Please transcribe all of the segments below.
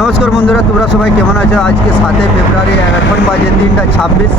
নমস্কার বন্ধুরা, তোমরা সবাই কেমন আছো? আজকে সাতই ফেব্রুয়ারি, এখন বাজে তিনটা ছাব্বিশ।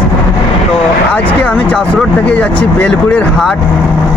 তো আজকে আমি চাষ রোড থেকে যাচ্ছি বেলপুরের হাট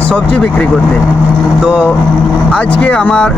সবজি বিক্রি করতে। তো আজকে আমার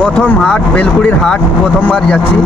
প্রথম হাট, বেলপুরির হাট, প্রথমবার যাচ্ছি।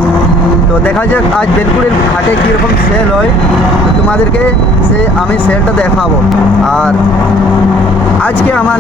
তো দেখা যাক আজ বেলপুরির হাটে কীরকম সেল হয়। তোমাদেরকে সে আমি সেলটা দেখাবো। আর আজকে আমার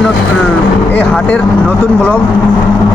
এই হাটের নতুন ব্লগ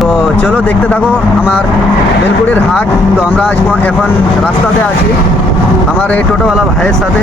তো চলো দেখতে থাকো আমার বেলপুরের হাট। তো আমরা আজ এখন রাস্তাতে আছি। আমার এই টোটোওয়ালা ভাইয়ের সাথে।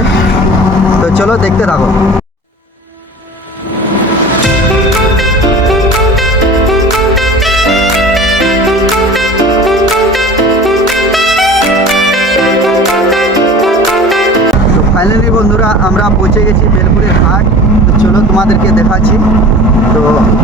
তো চলো দেখতে থাকো। ফাইনালি বন্ধুরা, আমরা পৌঁছে গেছি বেলপুরের হাট চলো তোমাদেরকে দেখাচ্ছি। তো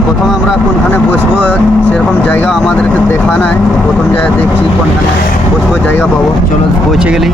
প্রথম আমরা কোনখানে বসবো, সেরকম জায়গা আমাদেরকে দেখা নাই। প্রথম জায়গায় দেখছি কোনখানে বসবো, জায়গা পাবো। চলো পৌঁছে গেলি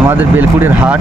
আমাদের বেলপুরের হাট।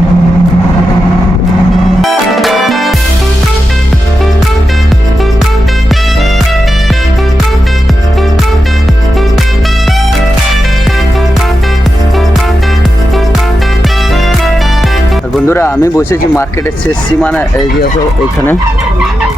বন্ধুরা, আমি বসেছি মার্কেটের শেষ সীমানা এই যে এইখানে।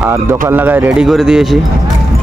আর দোকান লাগায় রেডি করে দিয়েছি।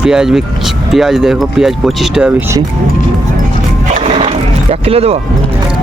পেঁয়াজ বিকছি পেঁয়াজ দেখো, পেঁয়াজ পঁচিশ টাকা বিকছি। এক কিলো দেবো?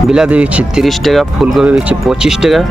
বিলাতি বিকছি, তিরিশ টাকা, ফুলকপি বিকছি, পঁচিশ টাকা।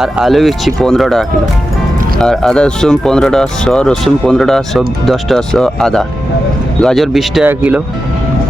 আর আলু বিকছি পনেরো টাকা কিলো। আর আদা রসুন পনেরো টাকা শ রসুন পনেরো টাকা, সব দশ টাকা শ আদা। গাজর বিশ টাকা কিলো।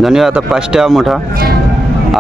ধনিয়া পাঁচ টাকা মোটা।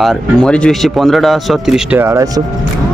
আর মরিচ বিকছি পনেরো টাকা শো তিরিশ টাকা, আড়াইশো।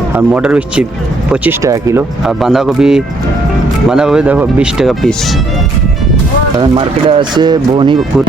আর মটর বিকছি পঁচিশ টাকা কিলো আর বাঁধাকপি বাঁধাকপি দেখো বিশ টাকা পিস মার্কেটে আছে বনিপুর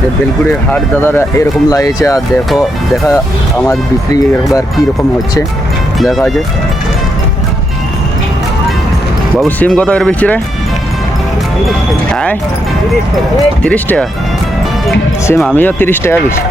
যে বেলগুড়ির হাট দাদারা এরকম লাগিয়েছে আর দেখো দেখা আমার বিক্রি এবার কীরকম হচ্ছে দেখা আছে বাবু সিম কত করে বিকছি রে? হ্যাঁ তিরিশ টাকা সিম আমিও তিরিশ টাকা বিকছি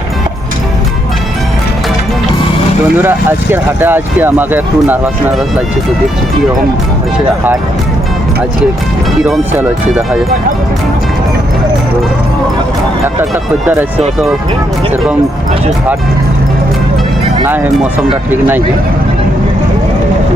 তো বন্ধুরা আজকের হাটে আজকে আমাকে একটু নার্ভাস নার্ভাস লাগছে তো দেখছি কীরকম হয়েছে হাট আজকে কীরকম সেল হচ্ছে দেখা যায় তো একটা একটা খদ্দার এসছে অত সেরকম কিছু হাট না হয় মৌসুমটা ঠিক নাই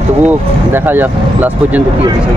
তবু দেখা যাক লাস্ট পর্যন্ত কী হচ্ছে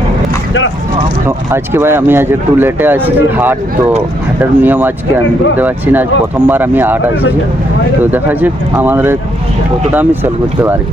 তো আজকে ভাই আমি আজ একটু লেটে আসছি, হাট, তো হাটের নিয়ম আজকে আমি বুঝতে পারছি না, আজ প্রথমবার আমি হাট আসছি। তো দেখা যাক আমাদের কতটা আমি সেল করতে পারি।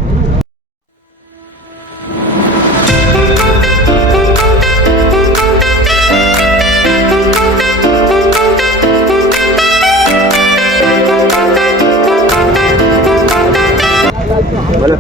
বলো।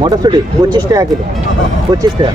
মটরশুটি পঁচিশ টাকা কিলো। পঁচিশ টাকা।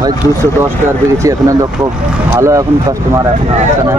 হয় দুশো দশ টাকার বেড়েছি এখন খুব ভালো এখন কাস্টমার এখন আসছে না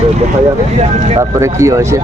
তো দেখা যাক। তারপরে কী হয়েছে?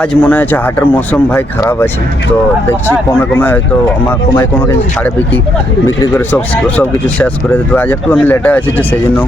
আজ মনে হচ্ছে হাটের মৌসুম ভাই খারাপ আছে। তো দেখছি কমে কমে হয়তো আমার কমে কমে কিন্তু ছাড়ে বিক্রি বিক্রি করে সব সব কিছু শেষ করে দিতে আজ একটু আমি লেটে আছি যে সেই জন্য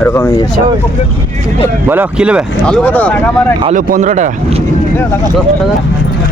এরকম হয়ে যাচ্ছে বলো কী নেবে? আলু কত? আলু পনেরো টাকা।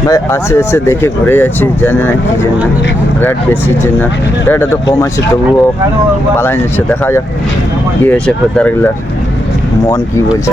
ভাই আসে এসে দেখে ঘুরে যাচ্ছি জানি না কি জন্য। রেট বেশির জন্য রেট এত কম আছে তবুও পালাই যাচ্ছে দেখা যাক কী হয়েছে খদ্দারগুলার মন কি বলছে।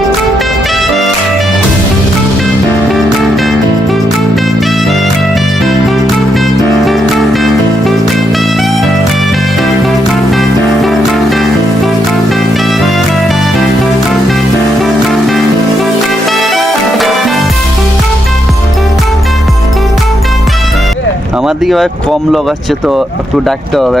আমার দিকে ভাই কম লোক আসছে, তো একটু ডাকতে হবে।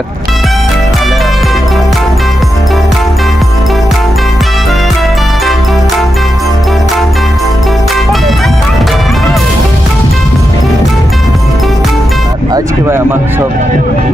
আজকে ভাই আমার সব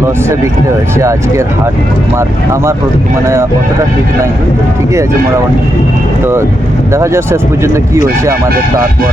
লসে বিক্রি হয়েছে। আজকের হাট আমার আমার মানে অতটা ঠিক নাই। ঠিকই আছে মোটামুটি। তো দেখা যাক শেষ পর্যন্ত কী হয়েছে আমাদের, তারপর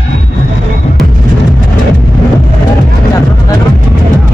Mira,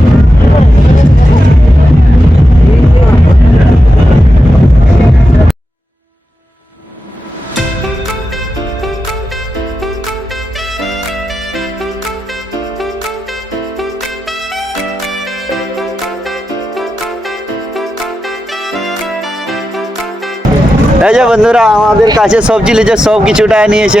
এই যে বন্ধুরা আমাদের কাছে সবজি লিচে সব কিছুটা নিয়েছে।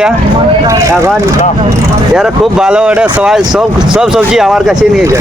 এখন এরা খুব ভালো এটা সবাই সব সব সবজি আমার কাছে নিয়েছে।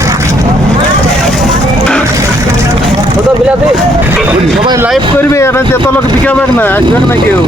সবাই লাইভ করবে এটা যত লোক বিকাবে না আসবে না কেউ।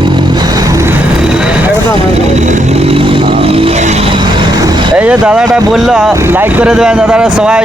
এই যে দাদাটা বলল লাইক করে দেবেন দাদারা সবাই।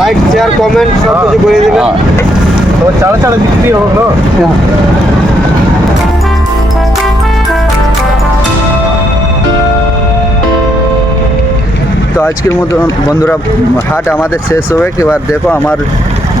লাইক শেয়ার কমেন্ট সব কিছু করে দিবেন। চাড়া বিক্রি হোক তো? আজকের মতো বন্ধুরা, হাট আমাদের শেষ হবে। এবার দেখো আমার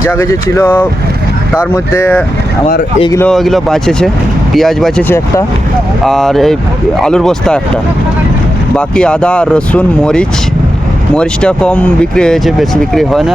যা কিছু ছিল, তার মধ্যে আমার এগুলো এগুলো বাঁচেছে, পেঁয়াজ বাঁচেছে একটা, আর এই আলুর বস্তা একটা। বাকি আদা, রসুন, মরিচ মরিচটা কম বিক্রি হয়েছে, বেশি বিক্রি হয় না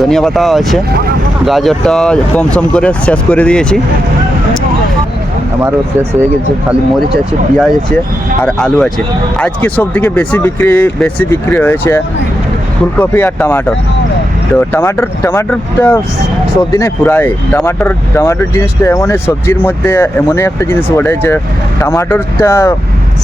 ধনিয়া পাতাও আছে, গাজরটা কম সম করে শেষ করে দিয়েছি। আমারও শেষ হয়ে গেছে, খালি মরিচ আছে, পেঁয়াজ আছে, আর আলু আছে। আজকে সব থেকে বেশি বিক্রি বেশি বিক্রি হয়েছে ফুলকপি আর টমাটোর। তো টমাটোর, টমাটোরটা সব দিনে পুরাই টমাটোর টমাটোর জিনিসটা এমনই সবজির মধ্যে এমনই একটা জিনিস বটে যে, টমাটোরটা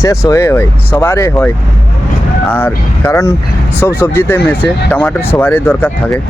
শেষ হয়ে হয় সবারই হয়। আর কারণ সব সবজিতে মেশে টমাটোর সবারই দরকার থাকে।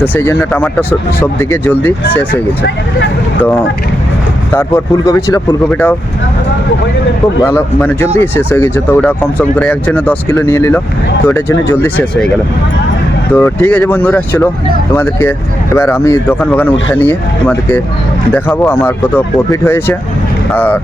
তো সেই জন্য টমাটো সব- দিকে জলদি শেষ হয়ে গেছে। তো তারপর ফুলকপি ছিল, ফুলকপিটাও খুব ভালো মানে জলদি শেষ হয়ে গেছে। তো ওটা কম সম করে একজনে দশ কিলো নিয়ে নিল, তো ওটার জন্য জলদি শেষ হয়ে গেল। তো ঠিক আছে বন্ধুরা, চলো তোমাদেরকে এবার আমি দোকান বাগান উঠে নিয়ে তোমাদেরকে দেখাবো, আমার কত প্রফিট হয়েছে। আর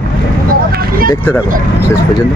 দেখতে থাকো, শেষ পর্যন্ত।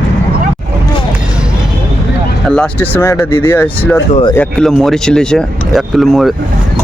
লাস্টের সময় একটা দিদি এসেছিল তো এক কিলো মরিচ নিয়েছে এক কিলো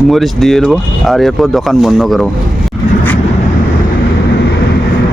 মরিচ দিয়ে নেব আর এরপর দোকান বন্ধ করব।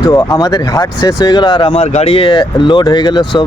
তো আমাদের হাট শেষ হয়ে গেল আর আমার গাড়ি লোড হয়ে গেল সব।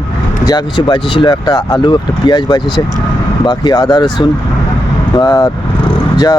যা কিছু বাঁচেছিল একটা আলু, একটা পেঁয়াজ বাঁচেছে বাকি আদা, রসুন, আর যা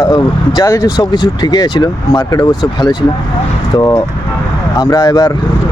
যা কিছু সব কিছু ঠিকই ছিল মার্কেট অবশ্য ভালো ছিল। তো আমরা এবার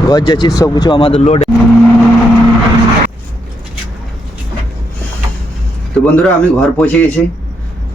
ঘর যাচ্ছি, সব কিছু আমাদের লোড বন্ধুরা, আমি ঘর পৌঁছে গেছি।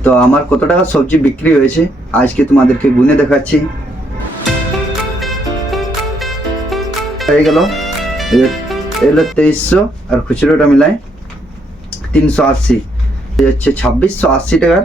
তো আমার কত টাকা সবজি বিক্রি হয়েছে, আজকে তোমাদেরকে গুনে দেখাচ্ছি। হয়ে গেল। এলো তেইশশো আর খুচরোটা মিলায় তিনশো আশি। হচ্ছে ছাব্বিশশো আশি টাকার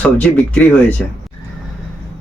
সবজি বিক্রি হয়েছে।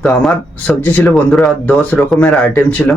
তো আমার সবজি ছিল বন্ধুরা, দশ রকমের আইটেম ছিল।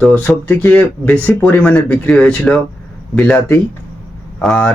তো সব থেকে বেশি পরিমাণের বিক্রি হয়েছিল বিলাতি আর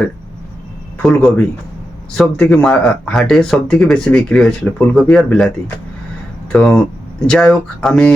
ফুলকপি। সব থেকে হাটে সব থেকে বেশি বিক্রি হয়েছিল, ফুলকপি আর বিলাতি। তো যাই হোক, আমি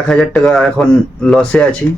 এক হাজার টাকা এখন লসে আছি।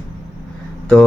তো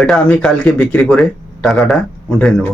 এটা আমি কালকে বিক্রি করে টাকাটা উঠে নেব।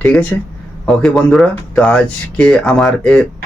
ঠিক আছে? ওকে বন্ধুরা, তো আজকে আমার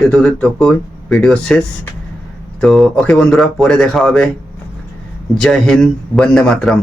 এতদূর তকুই ভিডিও শেষ। তো ওকে বন্ধুরা, পরে দেখা হবে। জয় হিন্দ, বন্দে মাতরম।